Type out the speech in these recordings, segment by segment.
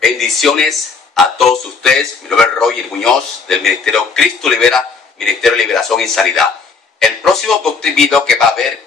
Bendiciones a todos ustedes. Mi nombre es Roger Muñoz del Ministerio Cristo Libera, Ministerio de Liberación y Sanidad. El próximo video que va a ver,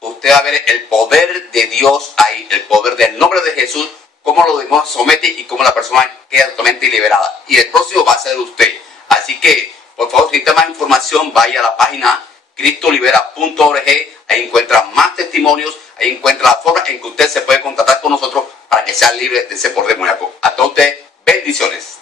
usted va a ver el poder de Dios ahí, el poder del nombre de Jesús, cómo lo demás somete y cómo la persona queda totalmente liberada. Y el próximo va a ser usted. Así que, por favor, si necesita más información, vaya a la página cristolibera.org. Ahí encuentra más testimonios, ahí encuentra la forma en que usted se puede contactar con nosotros para que sea libre de ese poder demoníaco. A todos ustedes, bendiciones.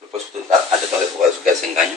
¿Lo puedes utilizar antes de jugar eso que es engaño?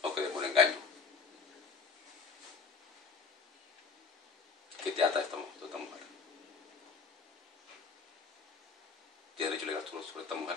¿O que un engaño? ¿Qué te ata esta, esta mujer? ¿Tiene derecho legal sobre esta mujer?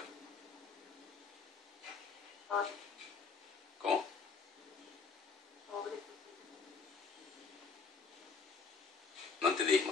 ¿Cómo? No entendí.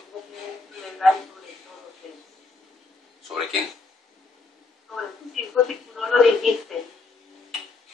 ¿Sobre quién? Sobre tus hijos y tú no lo dijiste.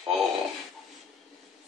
Oh,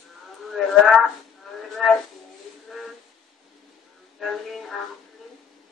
Ah, ¿verdad? Ah, ¿verdad?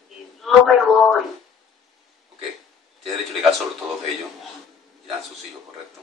Y no me voy. ok. Tiene derecho legal sobre todos ellos. Ya sus hijos, correcto.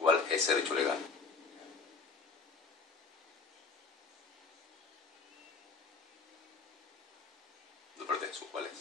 ¿Cuál es ese derecho legal? No pertenece, ¿cuál es?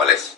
¿Cuál es?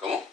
¿Cómo?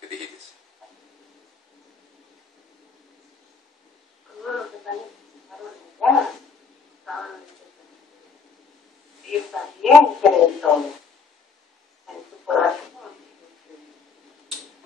¿Qué dijiste? También. En su corazón.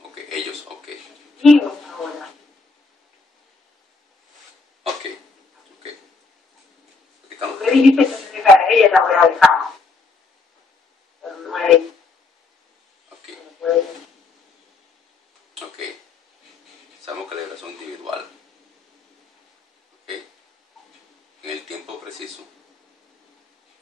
Ok, ellos, ok. Vivos ahora. Ok, ok. Estamos. Dijiste que se dejara a ella, la voy a dejar. Pero no ella. Ok, ok. Sabemos que la liberación individual. Ok. En el tiempo preciso,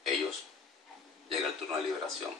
ellos llega el turno de liberación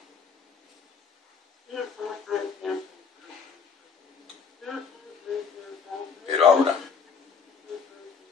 ahora,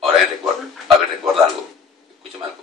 ahora recuerda, a ver, recuerda algo. Escúchame algo.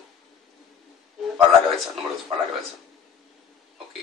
Para la cabeza, número dos, para la cabeza. Ok.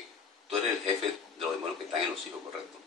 Tú eres el jefe de los demonios que están en los hijos, correcto.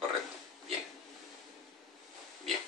Correcto. Bien. Bien.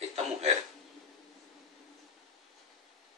Esta mujer,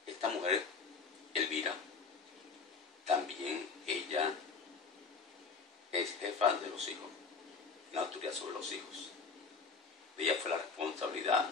esta mujer, Elvira, también ella es jefa los hijos, la autoridad sobre los hijos. Ella fue la responsabilidad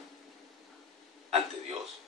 ante Dios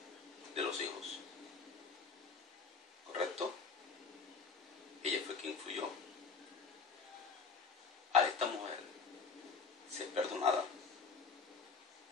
de los hijos. ¿Correcto? Ella fue quien influyó. A esta mujer ser perdonada,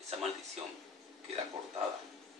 esa maldición queda cortada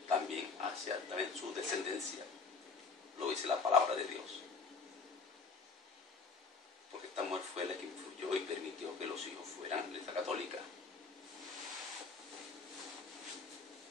también hacia también su descendencia. Lo dice la palabra de Dios. Porque esta mujer fue la que influyó y permitió que los hijos fueran de la católica.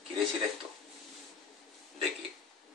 Quiere decir esto, de que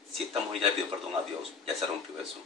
si esta mujer ya pidió perdón a Dios, ya se rompió eso.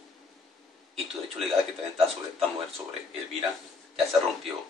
Y tu derecho legal que también está sobre Elvira, ya se rompió.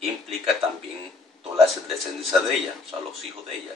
Implica también toda la descendencia de ella, o sea, los hijos de ella.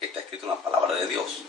Está escrito en la palabra de Dios.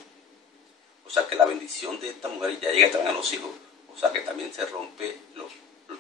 O sea que la bendición de esta mujer ya llega también a los hijos. O sea que también se rompe los,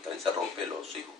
también se rompe los hijos.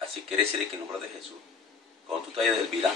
Así quiere decir que en nombre de Jesús, cuando tú vayas de Elvira,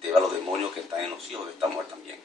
te va los demonios que están en los hijos de esta mujer también.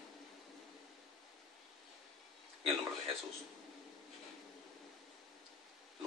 En el nombre de Jesús.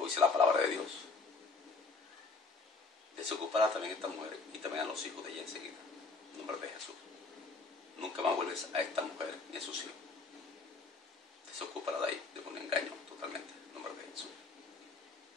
Dice la palabra de Dios. Desocupará también esta mujer y también a los hijos de ella enseguida. En nombre de Jesús. Nunca más vuelves a esta mujer ni a sus hijos. Desocúpala de ahí, de un engaño totalmente. En nombre de Jesús.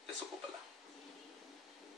Desocúpala.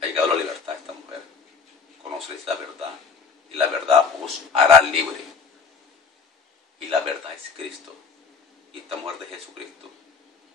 Ha llegado la libertad a esta mujer. Conoceréis la verdad y la verdad os hará libre. Y la verdad es Cristo. Y esta muerte de Jesucristo.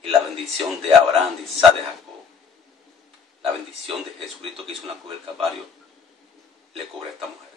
Y la bendición de Abraham, de Isaac, de Jacob. La Cruz del Calvario le cubre a esta mujer.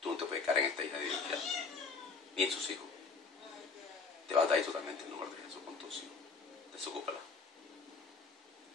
Tú no te puedes caer en esta hija de Dios ni en sus hijos. Te vas de ahí totalmente en nombre de Jesús con tus hijos. Desocúpala.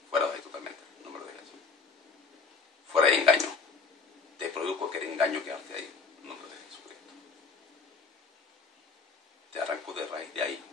Fuera de ahí totalmente en nombre de Jesús. Fuera de engaño. Te prohíbo cualquier engaño que arte ahí en nombre de Jesucristo. Te arranco de raíz de ahí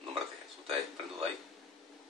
en nombre de Jesús. Te desprendo de ahí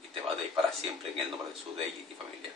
y te vas de ahí para siempre en el nombre de Jesús, de ella y familia.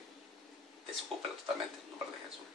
Desocúpala totalmente en nombre de Jesús.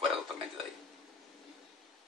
Fuera totalmente de ahí.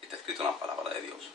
Está escrito en la palabra de Dios.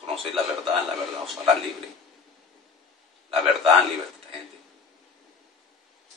Conocer la verdad, en la verdad os hará libre. La verdad en libertad esta gente.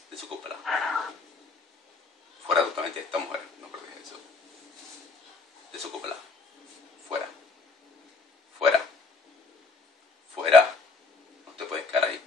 Desocúpala. Fuera totalmente de esta mujer, en nombre de Jesús. Desocúpala. Fuera. Fuera. Fuera. No te puedes quedar ahí.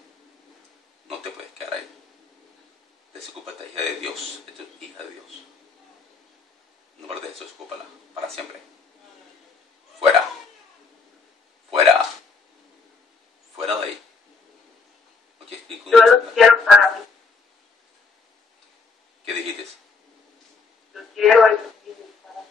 No te puedes quedar ahí. Desocupa esta hija de Dios. Esta es hija de Dios. En nombre de Jesús, desocúpala. Para siempre. Fuera. Fuera. Fuera de ahí. No quieres ningún- Yo lo quiero para mí. ¿Qué dijiste? Yo quiero a esos niños para mí.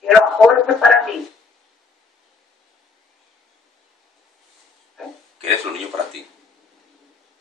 Quiero a Jorge para mí. ¿Quieres los niños para ti?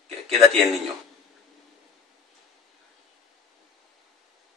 ¿Qué, qué edad tiene el niño?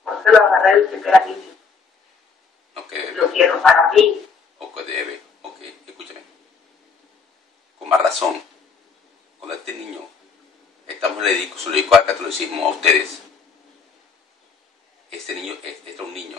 Jorge lo agarré desde que era niño. No, Lo quiero para mí. o que debe. Ok, escúchame. Con más razón. Cuando este niño, esta mujer le dijo, se lo al catolicismo a ustedes. Este niño, este era un niño.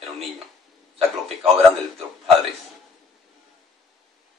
Era un niño. O sea que los pecados eran de los padres.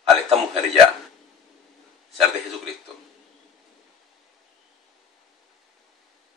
Al esta mujer ya ser de Jesucristo,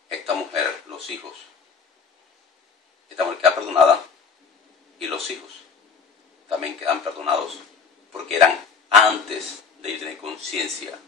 esta mujer, los hijos, esta mujer queda perdonada y los hijos también quedan perdonados porque eran antes de ellos tener conciencia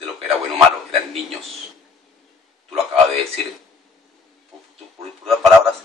de lo que era bueno o malo, eran niños. Tú lo acabas de decir, por, palabras,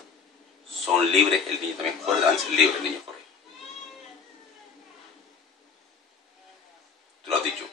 son libres, el niño también puede ser libre, el niño corre. Tú lo has dicho.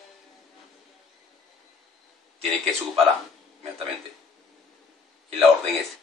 Tiene que desocuparla inmediatamente. Y la orden es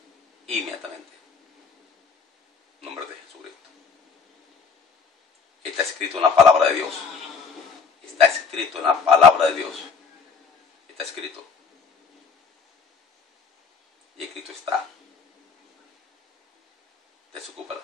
inmediatamente. En nombre de Jesucristo. Está escrito en la palabra de Dios. Está escrito en la palabra de Dios. Está escrito. Y escrito está. Desocúpala.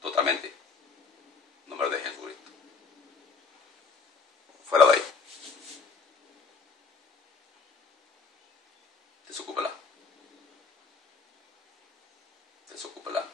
Totalmente. En nombre de Jesucristo. Fuera de ahí. Desocúpala. Desocúpala.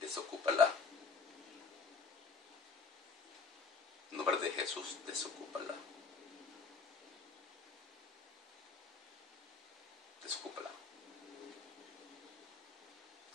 Desocúpala. En nombre de Jesús, desocúpala. Desocúpala.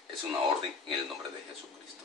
Es una orden en el nombre de Jesucristo.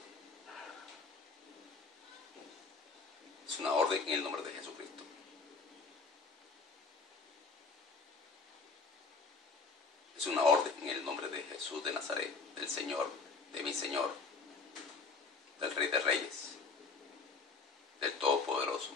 Es una orden en el nombre de Jesucristo. Es una orden en el nombre de Jesús de Nazaret, del Señor, de mi Señor, del Rey de Reyes, del Todopoderoso,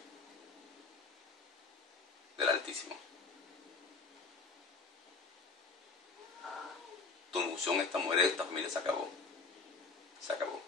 Tu unción, esta mujer, esta familia se acabó. Se acabó.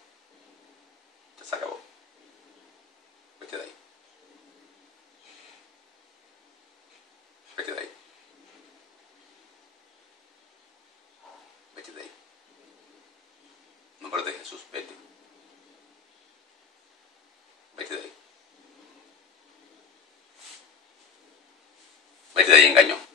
la engañó.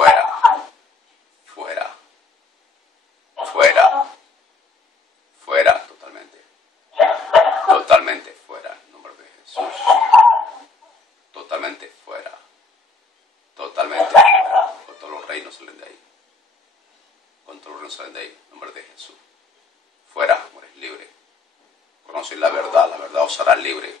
Conocen la verdad. La verdad os hará libre.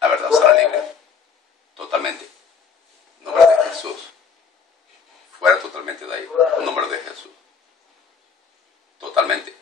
La verdad os hará libre. Totalmente. En nombre de Jesús. Fuera totalmente de ahí. En nombre de Jesús. Totalmente.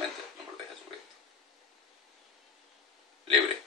solamente el nombre de Jesucristo. Libre.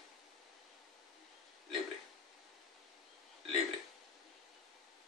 Libre. Libre.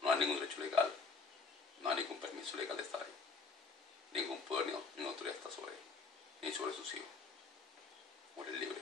No hay ningún derecho legal. No permiso legal de estar ahí. Ningún poder ni ninguna autoridad está sobre él. Ni sobre sus hijos. Muere libre.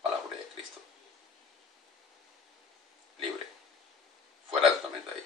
Palabra de Cristo. Libre. Fuera totalmente ahí.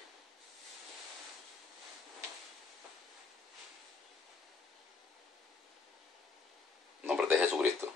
Nombre de Jesucristo.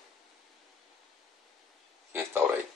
¿Quién está ahora ahí?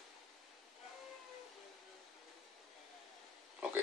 Ok.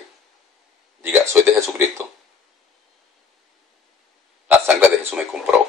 Diga, soy de Jesucristo. La sangre de Jesús me compró.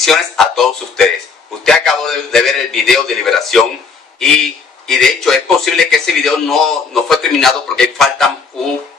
Bendiciones a todos ustedes. Usted acabó de, ver el video de liberación y, y de hecho es posible que ese video no, no fue terminado porque faltan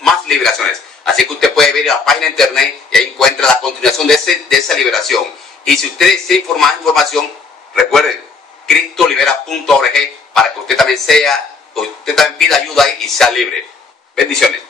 más liberaciones. Así que usted puede ver la página de internet y ahí encuentra la continuación de, ese, de esa liberación. Y si usted desea más información, recuerden, cristolibera.org para que usted también sea, usted también pida ayuda y sea libre. Bendiciones.